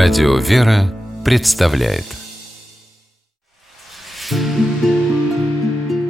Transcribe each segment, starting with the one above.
Радио «Вера» представляет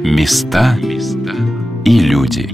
Места и люди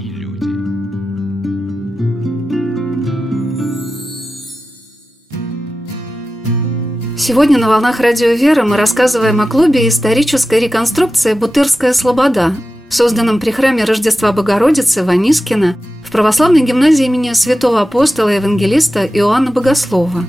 Сегодня на «Волнах Радио «Вера» мы рассказываем о клубе исторической реконструкции «Бутырская слобода», созданном при храме Рождества Богородицы в Анискино в православной гимназии имени святого апостола и евангелиста Иоанна Богослова.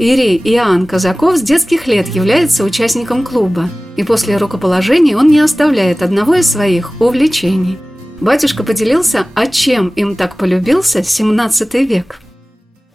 Ирий Иоанн Казаков с детских лет является участником клуба, и после рукоположения он не оставляет одного из своих увлечений. Батюшка поделился, а чем им так полюбился 17 век –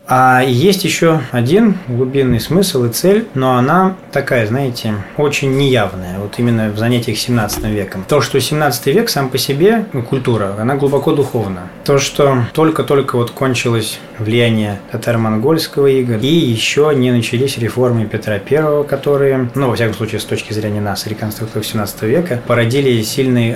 а есть еще один глубинный смысл и цель, но она такая, знаете, очень неявная, вот именно в занятиях 17 веком. То, что 17 век сам по себе, ну, культура, она глубоко духовна. То, что только-только вот кончилось влияние татаро-монгольского ига, и еще не начались реформы Петра I, которые, ну, во всяком случае, с точки зрения нас, реконструкторов 17 века, породили сильный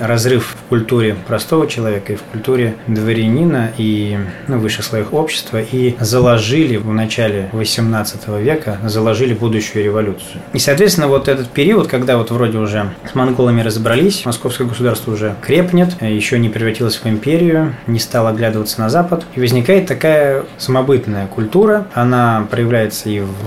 разрыв в культуре простого человека и в культуре дворянина и ну, высших слоев общества, и заложили заложили в начале 18 века, заложили будущую революцию. И, соответственно, вот этот период, когда вот вроде уже с монголами разобрались, московское государство уже крепнет, еще не превратилось в империю, не стало оглядываться на Запад, и возникает такая самобытная культура, она проявляется и в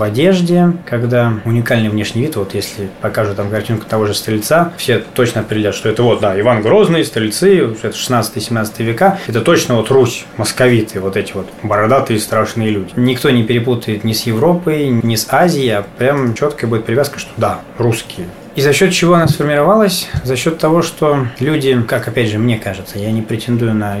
одежде, когда уникальный внешний вид, вот если покажут там картинку того же стрельца, все точно определят, что это вот, да, Иван Грозный, стрельцы, это 16-17 века, это точно вот Русь, московиты, вот эти вот бородатые страшные люди Никто не перепутает ни с Европой, ни с Азией, а прям четкая будет привязка, что да, русские. И за счет чего она сформировалась? За счет того, что люди, как опять же мне кажется, я не претендую на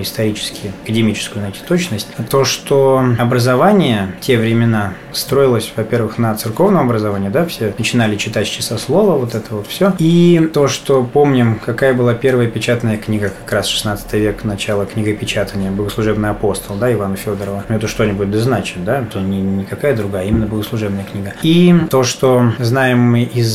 исторически академическую найти точность, то, что образование в те времена строилось, во-первых, на церковном образовании, да, все начинали читать с часослова, вот это вот все. И то, что помним, какая была первая печатная книга, как раз 16 век, начало книгопечатания, «Богослужебный апостол», да, Ивана Федорова. Это что-нибудь да значит, да, то не никакая другая, а именно богослужебная книга. И то, что знаем мы из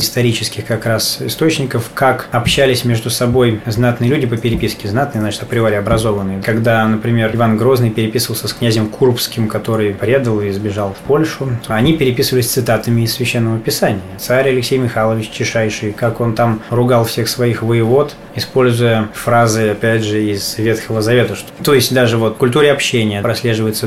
исторических как раз источников, как общались между собой знатные люди по переписке. Знатные, значит, априори образованные. Когда, например, Иван Грозный переписывался с князем Курбским, который предал и сбежал в Польшу, они переписывались цитатами из Священного Писания. Царь Алексей Михайлович Чешайший, как он там ругал всех своих воевод, используя фразы, опять же, из Ветхого Завета. То есть даже вот в культуре общения прослеживается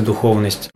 духовность.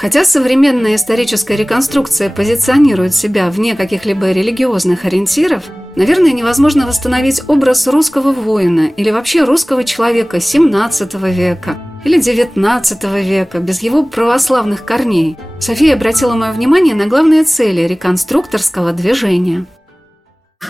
Хотя современная историческая реконструкция позиционирует себя вне каких-либо религиозных ориентиров, наверное, невозможно восстановить образ русского воина или вообще русского человека 17 века или 19 века без его православных корней. София обратила мое внимание на главные цели реконструкторского движения.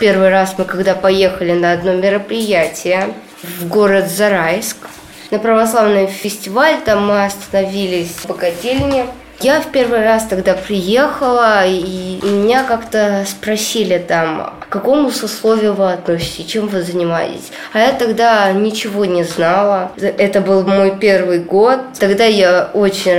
Первый раз мы когда поехали на одно мероприятие в город Зарайск, на православный фестиваль, там мы остановились в богательне, я в первый раз тогда приехала, и меня как-то спросили там, к какому сословию вы относитесь, чем вы занимаетесь. А я тогда ничего не знала. Это был мой первый год. Тогда я очень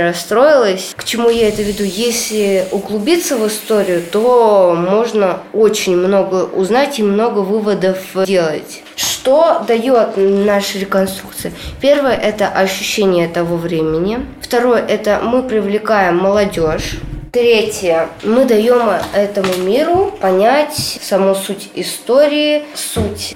расстроилась. К чему я это веду? Если углубиться в историю, то можно очень много узнать и много выводов делать. Что дает наша реконструкция? Первое – это ощущение того времени. Второе – это мы привлекаем молодежь. Третье. Мы даем этому миру понять саму суть истории, суть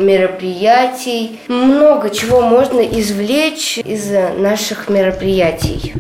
мероприятий. Много чего можно извлечь из наших мероприятий.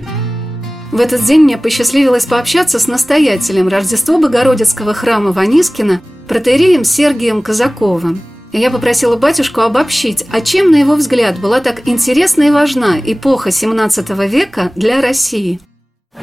В этот день мне посчастливилось пообщаться с настоятелем Рождества Богородицкого храма Ванискина, протеереем Сергием Казаковым. Я попросила батюшку обобщить, а чем, на его взгляд, была так интересна и важна эпоха 17 века для России.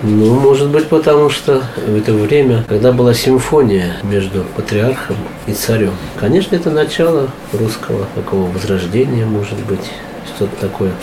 Ну, может быть, потому что в это время, когда была симфония между патриархом и царем, конечно, это начало русского такого возрождения, может быть, что-то такое.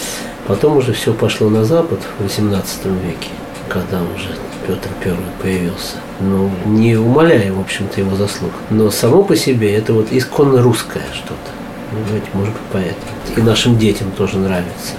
Потом уже все пошло на Запад в XVIII веке, когда уже Петр I появился. Ну, не умаляя, в общем-то, его заслуг. Но само по себе это вот исконно русское что-то. Ну, может быть, поэтому. И нашим детям тоже нравится.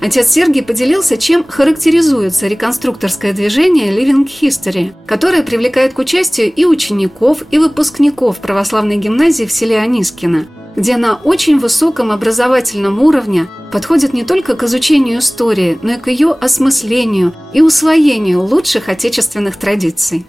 Отец Сергий поделился, чем характеризуется реконструкторское движение Living History, которое привлекает к участию и учеников, и выпускников православной гимназии в селе Анискино, где на очень высоком образовательном уровне подходит не только к изучению истории, но и к ее осмыслению и усвоению лучших отечественных традиций.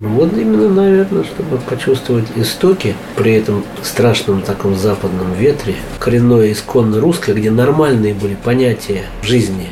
Ну вот именно, наверное, чтобы почувствовать истоки при этом страшном таком западном ветре, коренное исконно русское, где нормальные были понятия жизни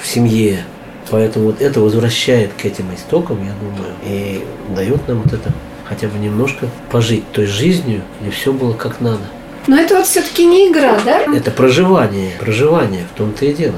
в семье. Поэтому вот это возвращает к этим истокам, я думаю, и дает нам вот это хотя бы немножко пожить той жизнью, где все было как надо. Но это вот все-таки не игра, да? Это проживание, проживание, в том-то и дело.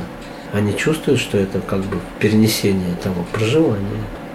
Они чувствуют, что это как бы перенесение того проживания.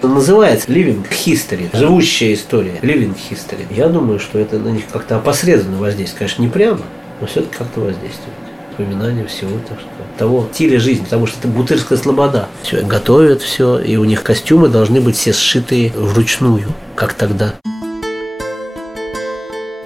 Называется Living History, живущая история, Living History. Я думаю, что это на них как-то опосредованно воздействует. Конечно, не прямо, но все-таки как-то воздействует. Вспоминание всего так что, того стиля жизни, потому что это бутырская слобода. Все, готовят все, и у них костюмы должны быть все сшитые вручную, как тогда.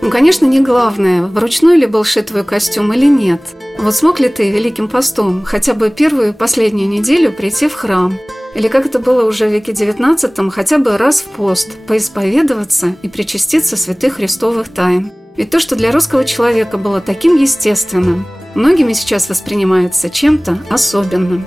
Ну, конечно, не главное, вручную ли был шит твой костюм или нет. Вот смог ли ты Великим постом хотя бы первую и последнюю неделю прийти в храм – или как это было уже в веке XIX, хотя бы раз в пост, поисповедоваться и причаститься святых христовых тайн. Ведь то, что для русского человека было таким естественным, многими сейчас воспринимается чем-то особенным.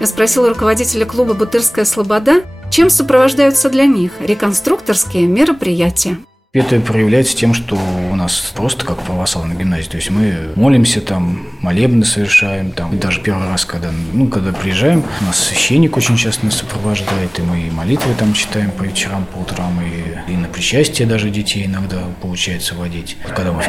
Я спросила руководителя клуба «Бутырская слобода», чем сопровождаются для них реконструкторские мероприятия. Это проявляется тем, что у нас просто как православная гимназия. То есть мы молимся там, молебны совершаем там. И даже первый раз, когда, ну, когда приезжаем, у нас священник очень часто нас сопровождает, и мы и молитвы там читаем по вечерам, по утрам, и, и на причастие даже детей иногда получается водить. Когда мы в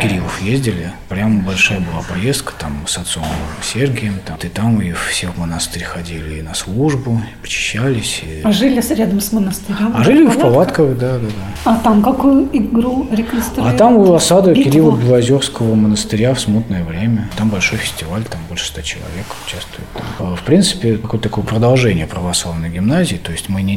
Кириллов ездили, прям большая была поездка там с отцом Сергием, там, и там и все в монастырь ходили, и на службу, и причащались. И... А жили рядом с монастырем? А жили в палатках, да, да, да. А там какую игру реконструировали? А там у осады Кирилла Белозерского монастыря в смутное время. Там большой фестиваль, там больше ста человек участвует. А, в принципе, какое-то такое продолжение православной гимназии. То есть мы не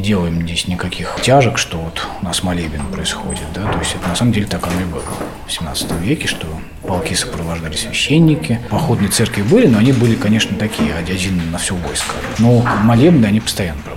делаем здесь никаких тяжек, что вот у нас молебен происходит. Да? То есть это на самом деле так оно и было в 17 веке, что полки сопровождали священники. Походные церкви были, но они были, конечно, такие, один на все войско. Но молебны они постоянно проводили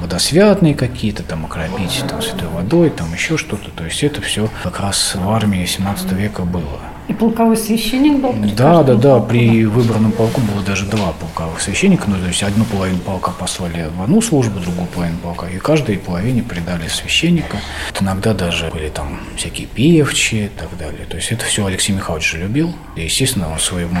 водосвятные какие-то, там окропить там, святой водой, там еще что-то. То есть это все как раз в армии 17 века было. И полковой священник был? Да, да, да. При выбранном полку было даже два полковых священника. Ну, то есть одну половину полка послали в одну службу, другую половину полка. И каждой половине придали священника. Вот иногда даже были там всякие певчи и так далее. То есть это все Алексей Михайлович же любил. И, естественно, он своему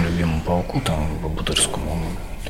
любимому полку, там, Бутырскому, он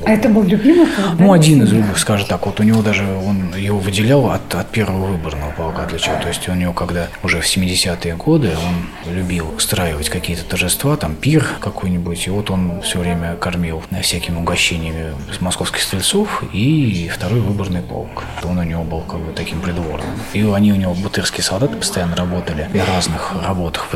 а это был любимый полк? Ну, один из любых, скажем так. Вот у него даже, он его выделял от, от первого выборного полка. Для чего? То есть у него, когда уже в 70-е годы, он любил устраивать какие-то торжества, там пир какой-нибудь. И вот он все время кормил всякими угощениями московских стрельцов и второй выборный полк. Он у него был как бы таким придворным. И они у него, бутырские солдаты, постоянно работали в разных работах в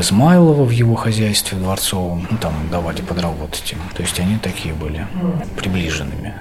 Измайлово, в его хозяйстве дворцовом. Ну, там давали подработать им. То есть они такие были приближенные обиженными.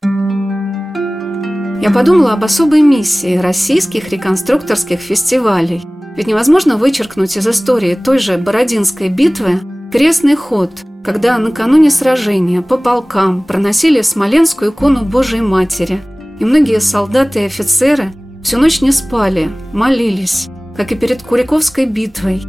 Я подумала об особой миссии российских реконструкторских фестивалей. Ведь невозможно вычеркнуть из истории той же Бородинской битвы крестный ход, когда накануне сражения по полкам проносили Смоленскую икону Божией Матери. И многие солдаты и офицеры всю ночь не спали, молились, как и перед Куриковской битвой.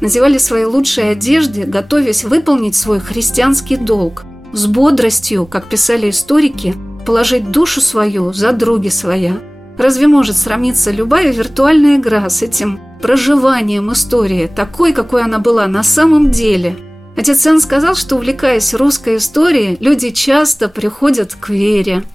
Надевали свои лучшие одежды, готовясь выполнить свой христианский долг – с бодростью, как писали историки, положить душу свою за други своя. Разве может сравниться любая виртуальная игра с этим проживанием истории, такой, какой она была на самом деле? Отец Эн сказал, что, увлекаясь русской историей, люди часто приходят к вере –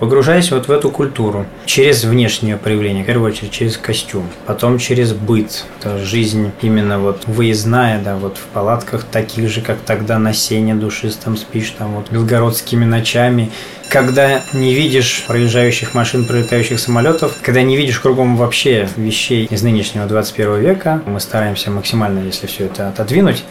Погружаясь вот в эту культуру. Через внешнее проявление, в первую очередь через костюм, потом через быт, это жизнь именно вот выездная, да, вот в палатках таких же, как тогда на сене душистом спишь, там вот белгородскими ночами, когда не видишь проезжающих машин, пролетающих самолетов, когда не видишь кругом вообще вещей из нынешнего 21 века, мы стараемся максимально, если все это отодвинуть,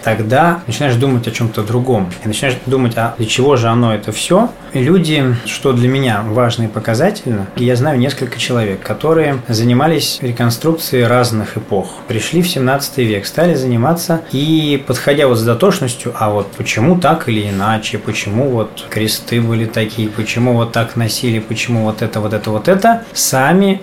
тогда начинаешь думать о чем-то другом. И начинаешь думать, а для чего же оно это все? И люди, что для меня важно и показательно, я знаю несколько человек, которые занимались реконструкцией разных эпох. Пришли в 17 век, стали заниматься и подходя вот с дотошностью, а вот почему так или иначе, почему вот кресты были такие, почему почему вот так носили, почему вот это, вот это, вот это, сами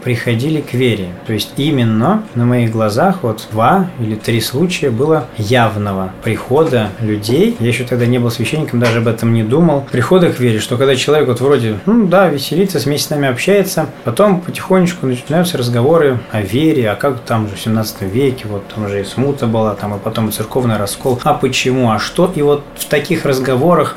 приходили к вере. То есть именно на моих глазах вот два или три случая было явного прихода людей. Я еще тогда не был священником, даже об этом не думал. Прихода к вере, что когда человек вот вроде, ну да, веселится, вместе с нами общается, потом потихонечку начинаются разговоры о вере, а как там же в 17 веке, вот там же и смута была, там и потом церковный раскол, а почему, а что, и вот в таких разговорах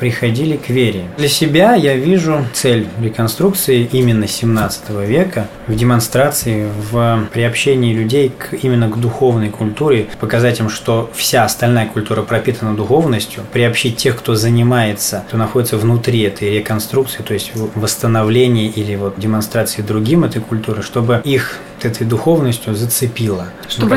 приходили к вере. Для себя я вижу цель реконструкции именно 17 века в демонстрации, в приобщении людей к, именно к духовной культуре, показать им, что вся остальная культура пропитана духовностью, приобщить тех, кто занимается, кто находится внутри этой реконструкции, то есть восстановления или вот демонстрации другим этой культуры, чтобы их этой духовностью зацепило. Чтобы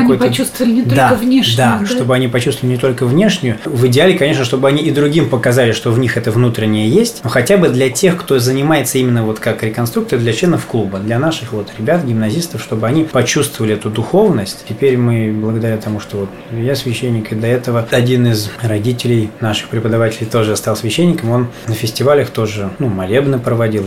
они почувствовали не только да, внешнюю. Да, да, чтобы они почувствовали не только внешнюю. В идеале, конечно, чтобы они и другим показали, что в них это внутреннее есть, но хотя бы для тех, кто занимается именно вот как реконструктор, для членов клуба, для наших вот ребят, гимназистов, чтобы они почувствовали эту духовность. Теперь мы, благодаря тому, что вот я священник, и до этого один из родителей наших преподавателей тоже стал священником, он на фестивалях тоже, ну, молебны проводил,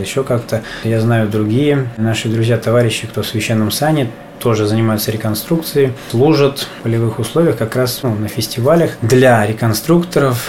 еще как-то. Я знаю другие наши друзья, товарищи, кто в священном сане тоже занимаются реконструкцией, служат в полевых условиях как раз ну, на фестивалях для реконструкторов.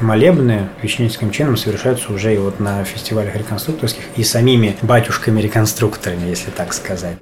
Молебны священническим чином совершаются уже и вот на фестивалях реконструкторских и самими батюшками-реконструкторами, если так сказать.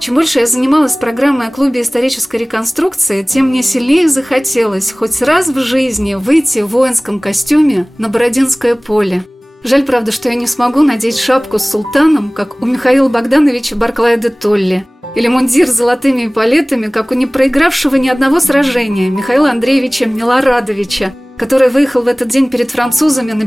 Чем больше я занималась программой о клубе исторической реконструкции, тем мне сильнее захотелось хоть раз в жизни выйти в воинском костюме на Бородинское поле – Жаль, правда, что я не смогу надеть шапку с султаном, как у Михаила Богдановича Барклая де Толли, или мундир с золотыми эполетами, как у непроигравшего ни одного сражения Михаила Андреевича Милорадовича, который выехал в этот день перед французами на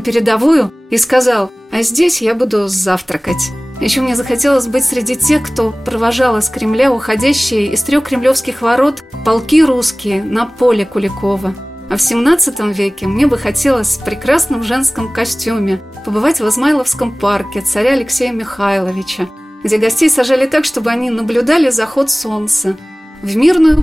передовую и сказал «А здесь я буду завтракать». Еще мне захотелось быть среди тех, кто провожал из Кремля уходящие из трех кремлевских ворот полки русские на поле Куликова – а в 17 веке мне бы хотелось в прекрасном женском костюме побывать в Измайловском парке царя Алексея Михайловича, где гостей сажали так, чтобы они наблюдали заход солнца. В мирную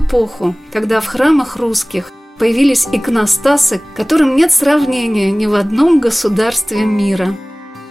эпоху, когда в храмах русских появились иконостасы, которым нет сравнения ни в одном государстве мира.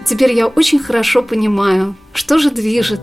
Теперь я очень хорошо понимаю, что же движет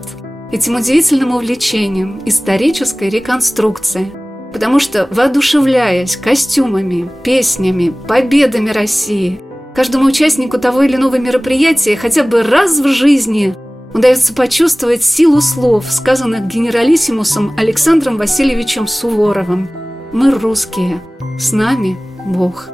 этим удивительным увлечением исторической реконструкции – потому что, воодушевляясь костюмами, песнями, победами России, каждому участнику того или иного мероприятия хотя бы раз в жизни удается почувствовать силу слов, сказанных генералиссимусом Александром Васильевичем Суворовым. «Мы русские, с нами Бог».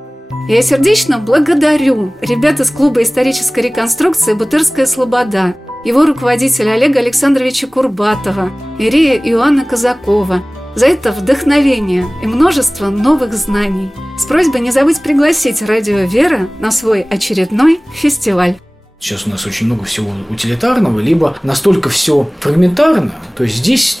Я сердечно благодарю ребят из клуба исторической реконструкции «Бутырская слобода», его руководителя Олега Александровича Курбатова, Ирия Иоанна Казакова – за это вдохновение и множество новых знаний. С просьбой не забыть пригласить радио «Вера» на свой очередной фестиваль. Сейчас у нас очень много всего утилитарного, либо настолько все фрагментарно. То есть здесь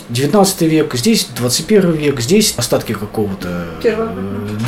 19 век, здесь 21 век, здесь остатки какого-то... Первого.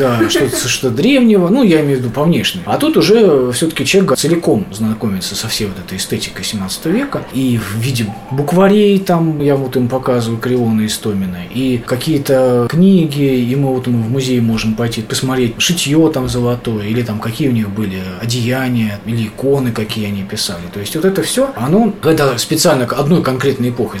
Да, что-то что древнего, ну, я имею в виду по внешнему. А тут уже все-таки человек целиком знакомится со всей вот этой эстетикой 17 века. И в виде букварей там, я вот им показываю Крилона и Стомина, и какие-то книги, и мы вот мы в музей можем пойти посмотреть шитье там золотое, или там какие у них были одеяния, или иконы какие они писали. То есть вот это все, оно, когда специально одной конкретной эпохой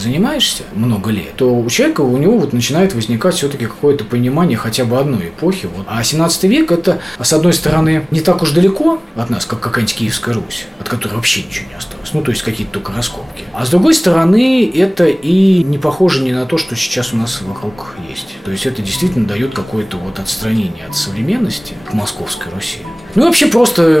занимаешься много лет, то у человека, у него вот начинает возникать все-таки какое-то понимание хотя бы одной эпохи. Вот. А 17 век это, с одной стороны, не так уж далеко от нас, как какая-нибудь Киевская Русь, от которой вообще ничего не осталось. Ну, то есть какие-то только раскопки. А с другой стороны, это и не похоже ни на то, что сейчас у нас вокруг есть. То есть это действительно дает какое-то вот отстранение от современности к Московской Руси. Ну и вообще просто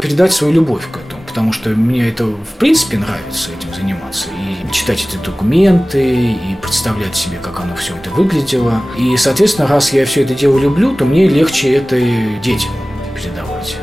передать свою любовь к этому потому что мне это в принципе нравится этим заниматься. И читать эти документы, и представлять себе, как оно все это выглядело. И, соответственно, раз я все это дело люблю, то мне легче это детям передавать.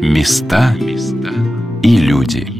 Места и люди.